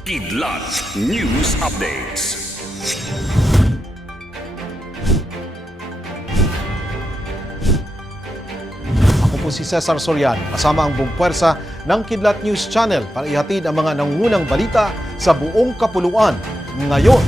Kidlat News Updates. Ako po si Cesar Soriano, kasama ang buong puwersa ng Kidlat News Channel para ihatid ang mga nangungunang balita sa buong kapuluan. Ngayon,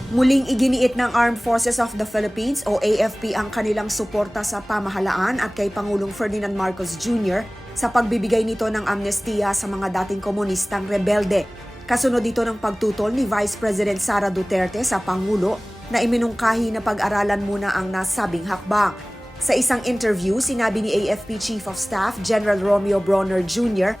Muling iginiit ng Armed Forces of the Philippines o AFP ang kanilang suporta sa pamahalaan at kay Pangulong Ferdinand Marcos Jr. sa pagbibigay nito ng amnestiya sa mga dating komunistang rebelde. Kasunod dito ng pagtutol ni Vice President Sara Duterte sa Pangulo na iminungkahi na pag-aralan muna ang nasabing hakbang. Sa isang interview, sinabi ni AFP Chief of Staff General Romeo Bronner Jr.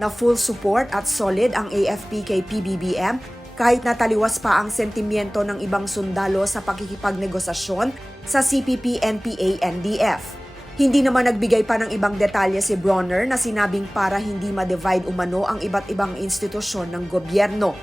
na full support at solid ang AFP kay PBBM kahit nataliwas pa ang sentimiento ng ibang sundalo sa pakikipagnegosasyon sa CPP-NPA-NDF. Hindi naman nagbigay pa ng ibang detalye si Bronner na sinabing para hindi ma-divide umano ang iba't ibang institusyon ng gobyerno.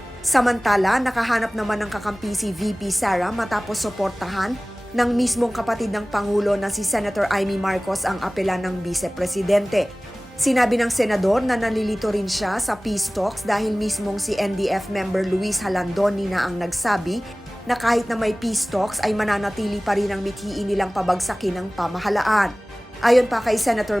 Samantala, nakahanap naman ng kakampi si VP Sara matapos suportahan ng mismong kapatid ng Pangulo na si Senator Amy Marcos ang apela ng Vice-Presidente. Sinabi ng senador na nalilito rin siya sa peace talks dahil mismong si NDF member Luis Halandoni na ang nagsabi na kahit na may peace talks ay mananatili pa rin ang mithiin nilang pabagsakin ng pamahalaan. Ayon pa kay Senator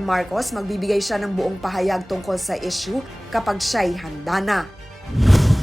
Marcos, magbibigay siya ng buong pahayag tungkol sa issue kapag siya'y handa na.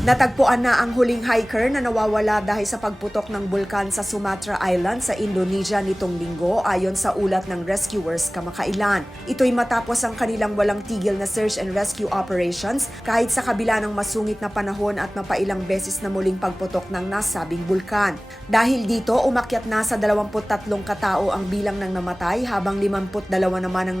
Natagpuan na ang huling hiker na nawawala dahil sa pagputok ng bulkan sa Sumatra Island sa Indonesia nitong linggo ayon sa ulat ng rescuers kamakailan. Ito'y matapos ang kanilang walang tigil na search and rescue operations kahit sa kabila ng masungit na panahon at mapailang beses na muling pagputok ng nasabing bulkan. Dahil dito, umakyat na sa 23 katao ang bilang ng namatay habang 52 naman ang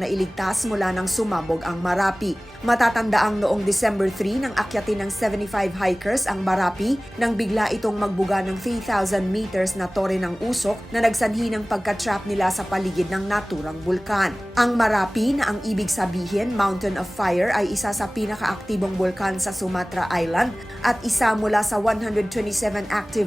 nailigtas mula nang sumabog ang Marapi. Matatandaang noong December 3 nang akyatin ng 75 hikers ang Marapi nang bigla itong magbuga ng 3,000 meters na tore ng usok na nagsanhi ng pagka-trap nila sa paligid ng naturang bulkan. Ang Marapi na ang ibig sabihin Mountain of Fire ay isa sa pinakaaktibong bulkan sa Sumatra Island at isa mula sa 127 active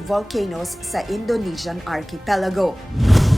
volcanoes sa Indonesian archipelago.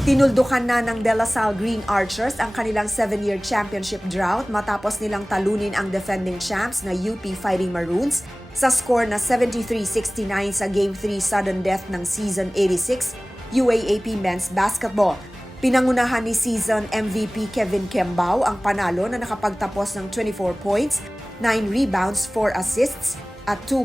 Tinuldukan na ng De La Salle Green Archers ang kanilang 7-year championship drought matapos nilang talunin ang defending champs na UP Fighting Maroons sa score na 73-69 sa Game 3 sudden death ng Season 86 UAAP Men's Basketball. Pinangunahan ni season MVP Kevin Kembao ang panalo na nakapagtapos ng 24 points, 9 rebounds, 4 assists at 2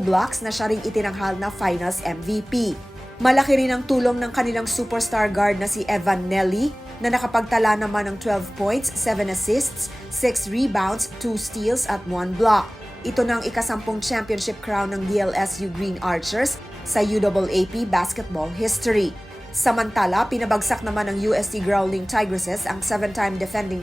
blocks na siya ring itinanghal na Finals MVP. Malaki rin ang tulong ng kanilang superstar guard na si Evan Nelly na nakapagtala naman ng 12 points, 7 assists, 6 rebounds, 2 steals at 1 block. Ito na ang ikasampung championship crown ng DLSU Green Archers sa UAAP basketball history. Samantala, pinabagsak naman ng UST Growling Tigresses ang 7-time defending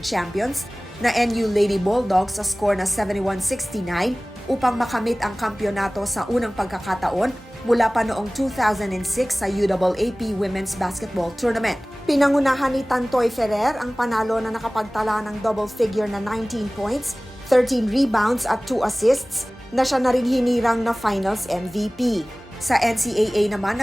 champions na NU Lady Bulldogs sa score na 71-69 upang makamit ang kampyonato sa unang pagkakataon mula pa noong 2006 sa UAAP Women's Basketball Tournament. Pinangunahan ni Tantoy Ferrer ang panalo na nakapagtala ng double figure na 19 points, 13 rebounds at 2 assists na siya na rin hinirang na Finals MVP. Sa NCAA naman,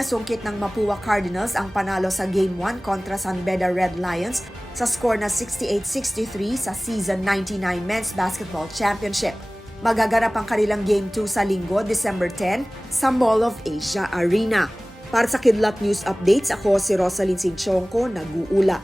nasungkit ng Mapua Cardinals ang panalo sa Game 1 kontra San Beda Red Lions sa score na 68-63 sa Season 99 Men's Basketball Championship. Magaganap ang kanilang Game 2 sa linggo, December 10, sa Mall of Asia Arena. Para sa Kidlat News Updates, ako si Rosalyn Sinchonko, nag-uula.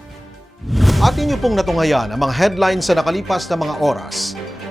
atin niyo pong natungayan ang mga headlines sa nakalipas na mga oras.